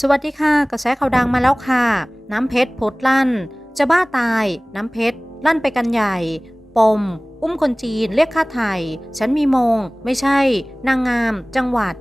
สวัสดีค่ะ กระแสข่าวดังมาแล้วค่ะ น้ำเพชรโพดลั่น จะบ้าตาย น้ำเพชรลั่นไปกันใหญ่ ปม อุ้มคนจีนเรียกค่าไทย ฉันมีมง ไม่ใช่ นางงาม จังหวัด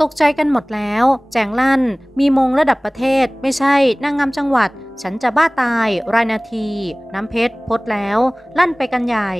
ตกใจกันหมดแล้ว แจงลั่น มีมงระดับประเทศ ไม่ใช่ นางงามจังหวัด ฉันจะบ้าตาย รายนาที น้ำเพชรพดแล้ว ลั่นไปกันใหญ่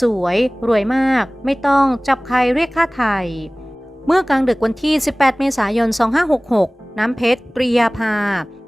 สวย รวยมาก ไม่ต้องจับใครเรียกค่าไทย เมื่อกลางดึกวันที่ 18 เมษายน 2566 น้ำเพชรตรียาภา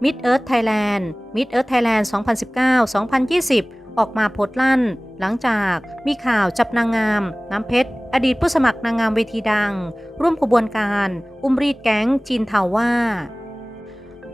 มิดเอิร์ธไทยแลนด์ มิดเอิร์ธไทยแลนด์ 2019-2020 ออกมาโพสต์ลั่น หลังจากมีข่าวจับนางงาม น้ำเพชร อดีตผู้สมัครนางงามเวทีดัง ร่วมขบวนการ อุ้มรีดแก๊งจีนเทาว่า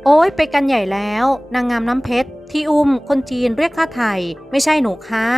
โอ้ยไปกันใหญ่แล้ว นางงามน้ำเพชร ที่อุ้มคนจีนเรียกค่าไทย ไม่ใช่หนูค่ะ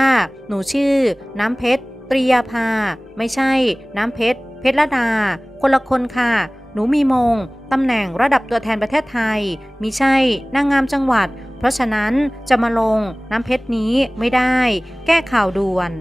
หนูชื่อ น้ำเพชร ตรียาภา ไม่ใช่ น้ำเพชร เพชรละดา คนละคนค่ะ นูมีมง ตำแหน่งระดับตัวแทนประเทศไทย มิใช่นางงามจังหวัด เพราะฉะนั้นจะมาลงน้ำเพชรนี้ไม่ได้ แก้ข่าวด่วน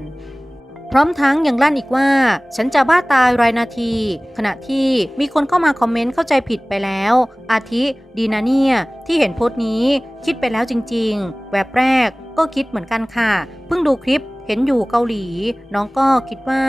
พร้อมทั้งยังลั่นอีกว่า ฉันจะบ้าตายรายนาที ขณะที่มีคนเข้ามาคอมเมนต์เข้าใจผิดไปแล้ว อาทิดีนะเนี่ยที่เห็นโพสต์นี้คิดไปแล้วจริง ๆ แวบแรกก็คิดเหมือนกันค่ะ เพิ่งดูคลิป เห็นอยู่เกาหลี น้องก็คิดว่า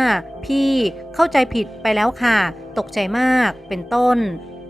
พี่เข้าใจผิดไปแล้วค่ะ ตกใจมากเป็นต้น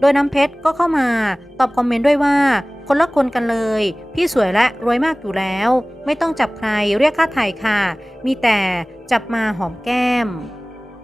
โดยน้ำเพชรก็เข้ามาตอบคอมเมนต์ด้วยว่า คนละคนกันเลย พี่สวยและรวยมากอยู่แล้ว ไม่ต้องจับใครเรียกค่าไถ่ค่ะ มีแต่จับมาหอมแก้ม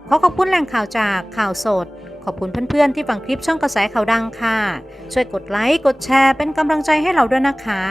ขอขอบคุณแหล่งข่าวจากข่าวสดขอบคุณเพื่อนๆที่ฟังคลิปช่องกระแสข่าวดังค่ะ ช่วยกดไลค์ กดแชร์เป็นกำลังใจให้เราด้วยนะคะ